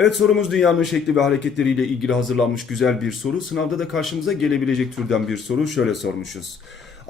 Evet sorumuz dünyanın şekli ve hareketleriyle ilgili hazırlanmış güzel bir soru. Sınavda da karşımıza gelebilecek türden bir soru. Şöyle sormuşuz.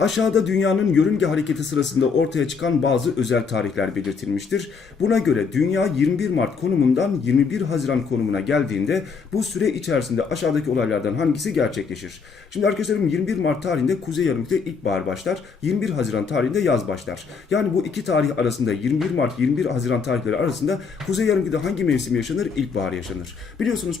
Aşağıda dünyanın yörünge hareketi sırasında ortaya çıkan bazı özel tarihler belirtilmiştir. Buna göre dünya 21 Mart konumundan 21 Haziran konumuna geldiğinde bu süre içerisinde aşağıdaki olaylardan hangisi gerçekleşir? Şimdi arkadaşlarım 21 Mart tarihinde Kuzey Yarımküre'de ilkbahar başlar. 21 Haziran tarihinde yaz başlar. Yani bu iki tarih arasında 21 Mart 21 Haziran tarihleri arasında Kuzey Yarımküre'de hangi mevsim yaşanır? İlkbahar yaşanır. Biliyorsunuz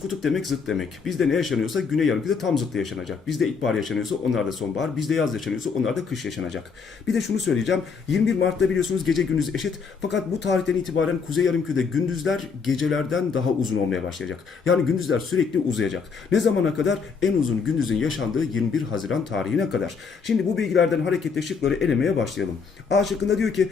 kutup demek zıt demek. Bizde ne yaşanıyorsa Güney Yarımküre'de tam zıttı yaşanacak. Bizde ilkbahar yaşanıyorsa onlarda sonbahar. Bizde yaz yaşanıyorsa onlarda kış yaşanacak. Bir de şunu söyleyeceğim. 21 Mart'ta biliyorsunuz gece gündüz eşit. Fakat bu tarihten itibaren Kuzey Yarımküre'de gündüzler gecelerden daha uzun olmaya başlayacak. Yani gündüzler sürekli uzayacak. Ne zamana kadar? En uzun gündüzün yaşandığı 21 Haziran tarihine kadar. Şimdi bu bilgilerden hareketle şıkları elemeye başlayalım. A şıkkında diyor ki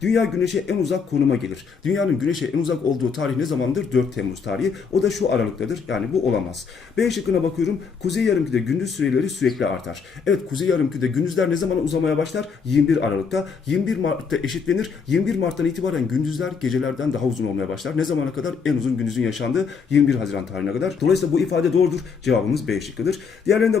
dünya güneşe en uzak konuma gelir. Dünyanın güneşe en uzak olduğu tarih ne zamandır? 4 Temmuz tarihi. O da şu aralıktadır. Yani bu olamaz. B şıkkına bakıyorum. Kuzey Yarımküre'de gündüz süreleri sürekli artar. Evet Kuzey Yarımküre'de gündüzler ne zaman uzamaya başlar? 21 Aralık'ta. 21 Mart'ta eşitlenir. 21 Mart'tan itibaren gündüzler gecelerden daha uzun olmaya başlar. Ne zamana kadar? En uzun gündüzün yaşandığı 21 Haziran tarihine kadar. Dolayısıyla bu ifade doğrudur. Cevabımız B şıkkıdır. Diğerlerine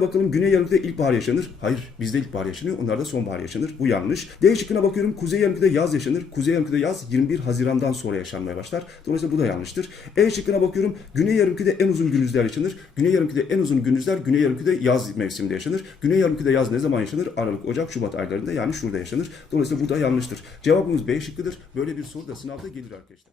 bakalım. Güney Yarımküre'de ilkbahar yaşanır. Hayır. Bizde ilkbahar yaşanıyor. Onlarda sonbahar yaşanır. Bu yanlış. D şıkkına bakıyorum. Kuzey Yarımküre'de yaz yaşanır. Kuzey Yarımküre'de yaz 21 Haziran'dan sonra yaşanmaya başlar. Dolayısıyla bu da yanlıştır. E şıkkına bakıyorum. Güney Yarımküre'de en uzun gündüzler yaşanır. Güney Yarımküre'de en uzun gündüzler Güney Yarımküre'de yaz mevsiminde yaşanır. Güney Yarımküre'de yaz ne zaman yaşanır? Aralık, Ocak, Şubat aylarında yani şurada yaşanır. Dolayısıyla bu da yanlıştır. Cevabımız B şıkkıdır. Böyle bir soru da sınavda gelir arkadaşlar.